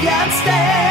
I stand.